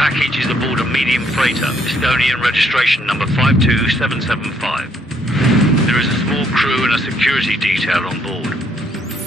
package is aboard a medium freighter, Estonian registration number 52775. There is a small crew and a security detail on board.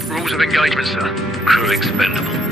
Rules of engagement, sir. Crew expendable.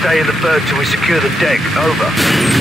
Stay in the bird till we secure the deck. Over.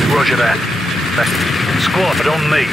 Roger that. Squad on me.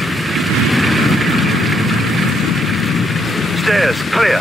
Stairs, clear.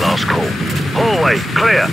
Last call. Hallway, clear.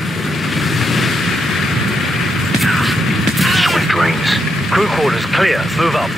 Sweet dreams. Crew quarters, clear. Move up.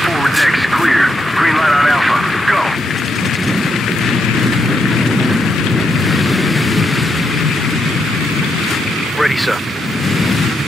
Forward decks clear. Green light on Alpha. Go.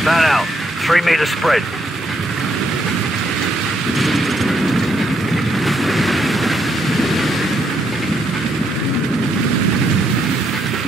Man out. Three meter spread.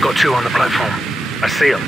Got two on the platform. I see them.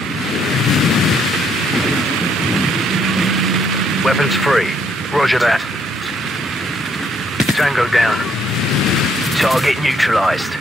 Weapons free. Roger that. Tango down. Target neutralized.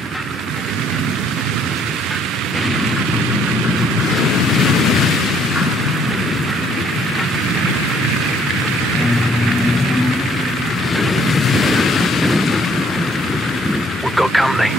We've got company.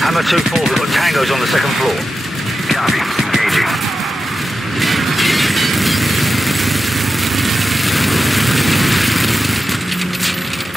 Hammer 2-4, we've got tangos on the second floor. Copy. Engaging.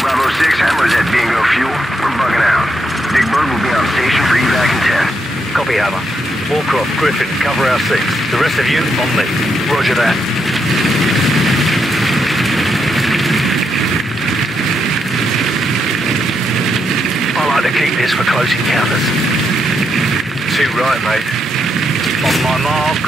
Bravo 6, Hammer's at Bingo Fuel. We're bugging out. Big Bird will be on station for evac in 10. Copy, Hammer. Wallcroft, Griffen, cover our six. The rest of you, on me. Roger that. To keep this for close encounters. Too right, mate. On my mark,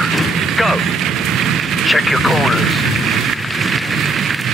go. Check your corners.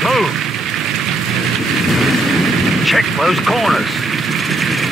Move. Check those corners.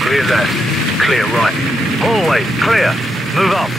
Clear left. Clear right. Hallway, clear. Move up.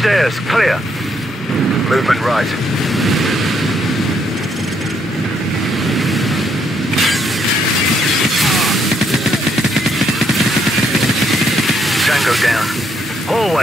Stairs, clear. Movement right.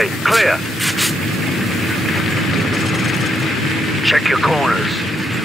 Clear. Check your corners.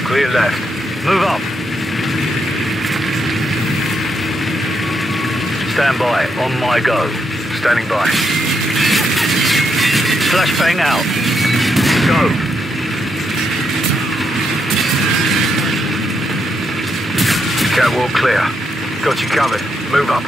Clear left. Move up. Stand by. On my go. Standing by. Flashbang out. Go. Catwalk clear. Got you covered. Move up.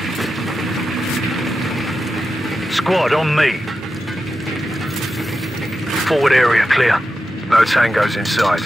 Squad on me. Forward area clear. No tangos in sight.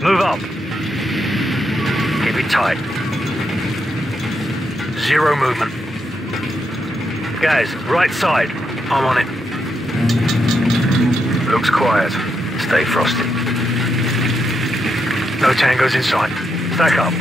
Move up. Keep it tight. Zero movement. Guys, right side. I'm on it. Looks quiet. Stay frosty. No tangos in sight. Stack up.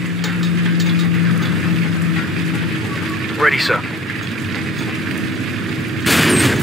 Ready, sir.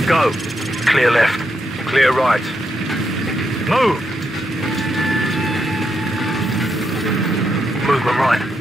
Go. Clear left. Clear right. Move. Movement right.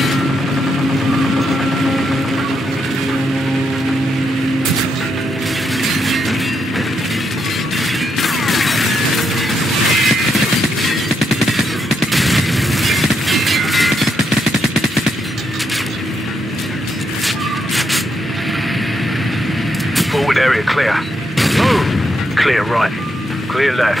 Left.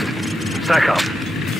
Stack up.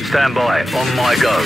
Stand by. On my go.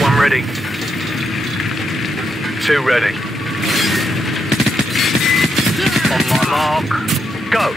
One ready. Two ready. On my mark. Go!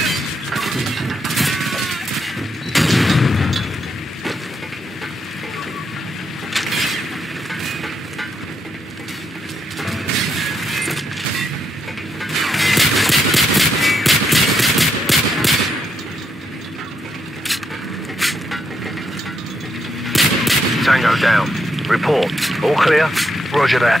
All clear? Roger that.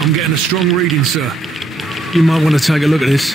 I'm getting a strong reading, sir. You might want to take a look at this.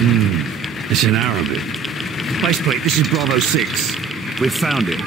Hmm, it's in Arabic. Baseplate, this is Bravo 6. We've found it.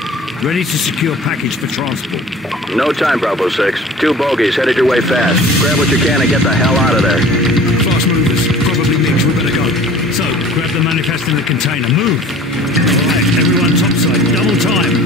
Ready to secure package for transport. No time, Bravo 6. Two bogies headed your way fast. Grab what you can and get the hell out of there. Fast movers. Probably MiGs. We better go. Soap, grab the manifest in the container. Move! Alright, everyone topside. Double time.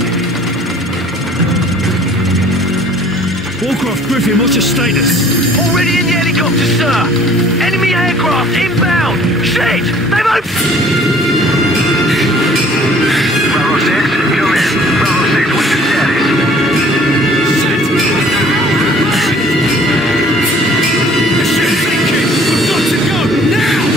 Wallcroft Griffen, what's your status? Already in the helicopter, sir! Enemy aircraft inbound! Shit! They've opened...